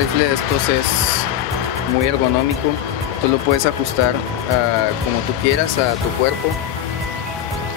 rifle de estos es muy ergonómico. Tú lo puedes ajustar como tú quieras a tu cuerpo.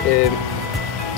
Eh,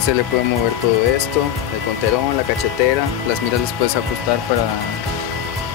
se le puede mover todo esto, el conterón, la cachetera, las miras las puedes ajustar para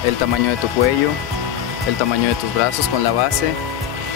el tamaño de tu cuello, el tamaño de tus brazos con la base,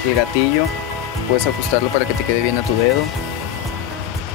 el gatillo, puedes ajustarlo para que te quede bien a tu dedo.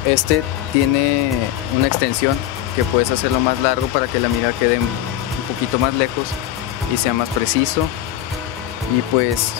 Este tiene una extensión que puedes hacerlo más largo para que la mira quede un poquito más lejos y sea más preciso. Y pues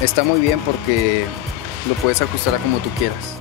está muy bien porque lo puedes ajustar a como tú quieras.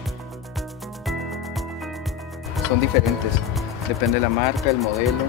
Son diferentes, depende de la marca, el modelo.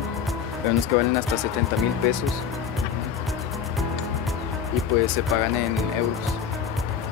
Hay unos que valen hasta 70 mil pesos y pues se pagan en euros.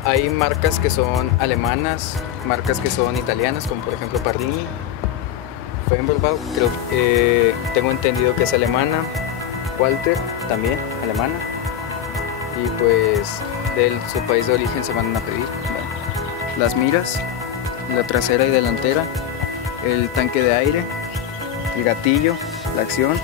Hay marcas que son alemanas, marcas que son italianas, como por ejemplo Pardini, creo eh, tengo entendido que es alemana, Walter también, alemana, y pues de su país de origen se van a pedir. Las miras, la trasera y delantera, el tanque de aire, el gatillo, la acción,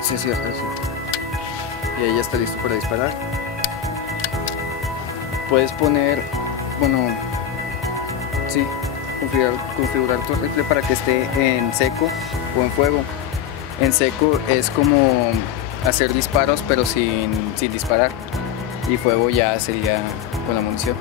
se cierra así. Y ahí ya está listo para disparar. Puedes poner, bueno, sí, configurar, configurar tu rifle para que esté en seco o en fuego. En seco es como hacer disparos pero sin, sin disparar y fuego ya sería con la munición.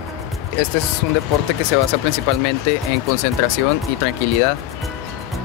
Este es un deporte que se basa principalmente en concentración y tranquilidad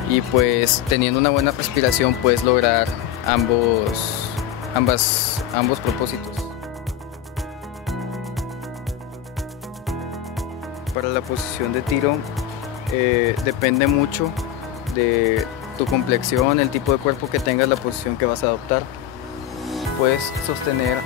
y pues teniendo una buena respiración puedes lograr ambos, ambas, ambos propósitos. Para la posición de tiro eh, depende mucho de tu complexión, el tipo de cuerpo que tengas, la posición que vas a adoptar. Puedes sostener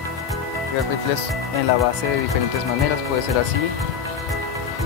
rifles en la base de diferentes maneras, puede ser así,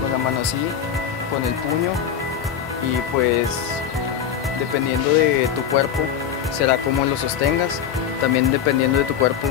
con la mano así, con el puño y pues dependiendo de tu cuerpo será como lo sostengas, también dependiendo de tu cuerpo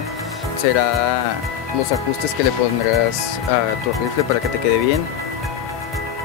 será los ajustes que le pondrás a tu rifle para que te quede bien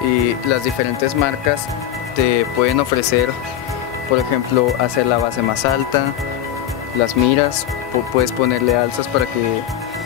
y las diferentes marcas te pueden ofrecer por ejemplo hacer la base más alta, las miras, puedes ponerle alzas para que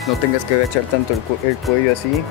no tengas que agachar tanto el, cuello así.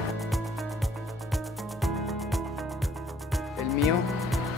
El mío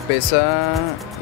pesa,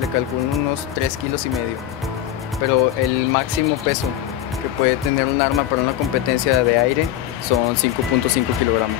le calculo unos 3 kilos y medio, pero el máximo peso que puede tener un arma para una competencia de aire son 5.5 kilogramos.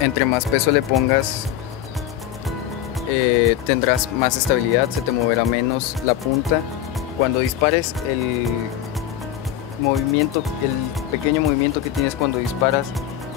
Entre más peso le pongas, eh, tendrás más estabilidad, se te moverá menos la punta. Cuando dispares, el movimiento, el pequeño movimiento que tienes cuando disparas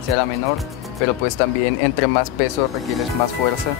será menor, pero pues también entre más peso requieres más fuerza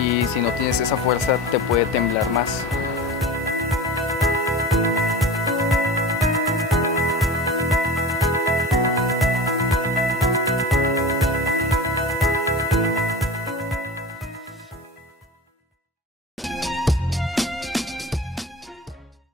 y si no tienes esa fuerza te puede temblar más.